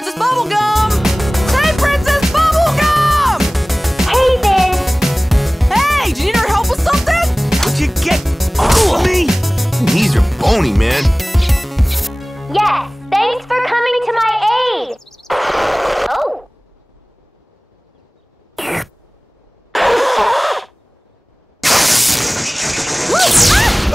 Princess Bubblegum! Hey, Princess Bubblegum! Hey there! Hey, do you need our help with something? Would you get off of me? Knees are bony, man. Yes, thanks for coming to my aid! Oh.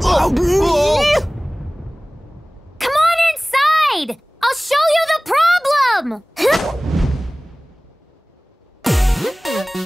Come Thank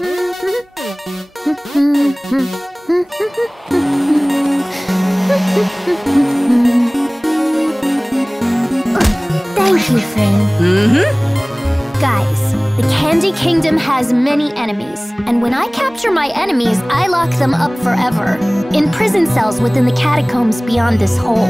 you, Finn. Mm-hmm. Guys, the Candy Kingdom has many enemies, and when I capture my enemies, I lock them up forever. In prison cells within the catacombs beyond this hole.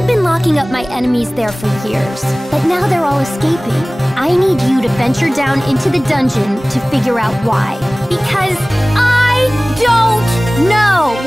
I've been locking up my enemies there for years, but now they're all escaping. I need you to venture down into the dungeon to figure out why. Because I don't know!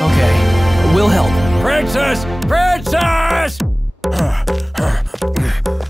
Okay, we'll help. Princess! Princess!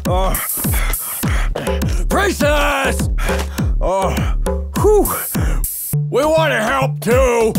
Oh. Princess! Oh, whew. We want to help too.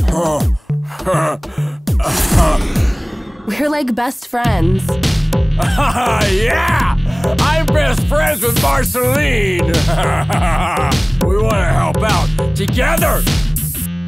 We're like best friends. yeah! I'm best friends with Marceline! we want to help out together!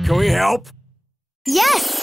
Can we help? Yes!